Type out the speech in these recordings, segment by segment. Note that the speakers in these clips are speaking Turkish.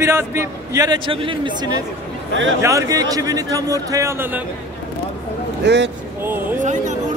Biraz bir yer açabilir misiniz? Yargı ekibini tam ortaya alalım. Evet.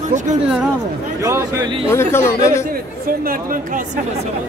Çok öldüler abi. Yok böyle iyi. Öyle kalalım, Evet öyle. evet. Son merdiven kalsın masama.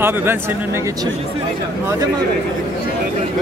Abi ben senin önüne geçeyim. Adem abi.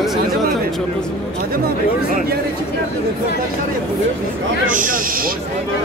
Ben seni zaten çaprazım. Adem abi bizim diğer ekiplerde röportajlar yapılıyor.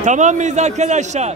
Tamam mıyız arkadaşlar?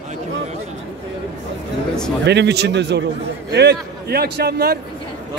Benim için de zor oldu. Evet, iyi akşamlar.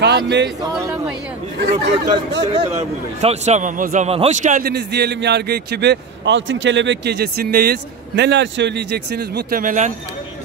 Kaan Bey. Zorlamayın. Röportaj bitene kadar buradayız. Ta- Tamam o zaman. Hoş geldiniz diyelim yargı ekibi. Altın Kelebek Gecesi'ndeyiz. Neler söyleyeceksiniz? Muhtemelen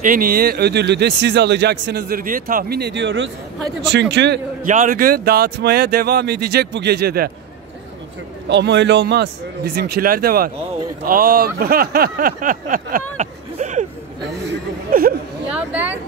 en iyi ödülü de siz alacaksınızdır diye tahmin ediyoruz. Hadi bakalım Çünkü diyorum. yargı dağıtmaya devam edecek bu gecede. Ama öyle olmaz. Bizimkiler de var. Aa, Ya ben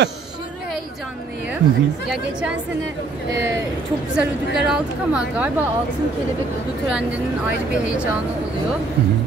aşırı heyecanlıyım. ya geçen sene e, çok güzel ödüller aldık ama galiba Altın Kelebek ödül törenlerinin ayrı bir heyecanı oluyor.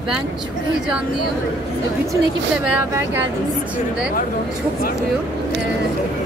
Ben çok heyecanlıyım. E, bütün ekiple beraber geldiğimiz için de çok mutluyum. E,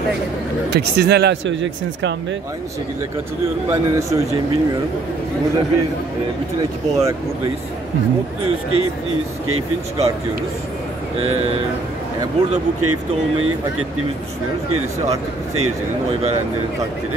böyle. Peki siz neler söyleyeceksiniz Kaan Bey? Aynı şekilde katılıyorum. Ben de ne söyleyeceğimi bilmiyorum. Burada bir e, bütün ekip olarak buradayız. Mutluyuz, keyifliyiz, keyfini çıkartıyoruz. E, yani burada bu keyifte olmayı hak ettiğimizi düşünüyoruz. Gerisi artık seyircinin, oy verenlerin takdiri.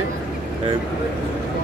E,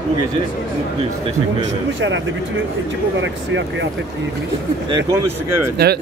bu gece mutluyuz. Teşekkür ederim. Konuşulmuş herhalde bütün ekip olarak siyah kıyafet giymiş. E, konuştuk evet. Evet.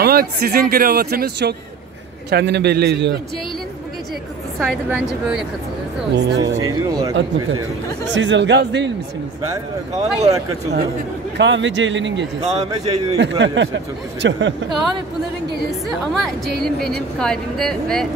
Ama sizin gravatınız çok kendini belli ediyor. Katılsaydı bence böyle katılırdı. O yüzden. Ceylin olarak At bakalım. Siz Ilgaz değil misiniz? Ben Kaan olarak katıldım. Kaan ve Ceylin'in gecesi. Kaan ve güzel yaşadık. Çok teşekkür ederim. Kaan ve Pınar'ın gecesi ama Ceylin benim kalbimde ve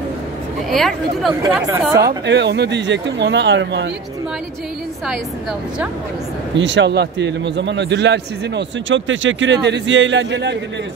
eğer ödül alacaksam Sam, evet onu diyecektim ona armağan. büyük ihtimalle Ceylin sayesinde alacağım. O yüzden. İnşallah diyelim o zaman. Ödüller sizin olsun. Çok teşekkür ederiz. İyi eğlenceler dileriz.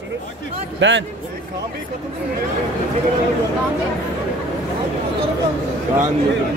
Ben. Kaan diyorum.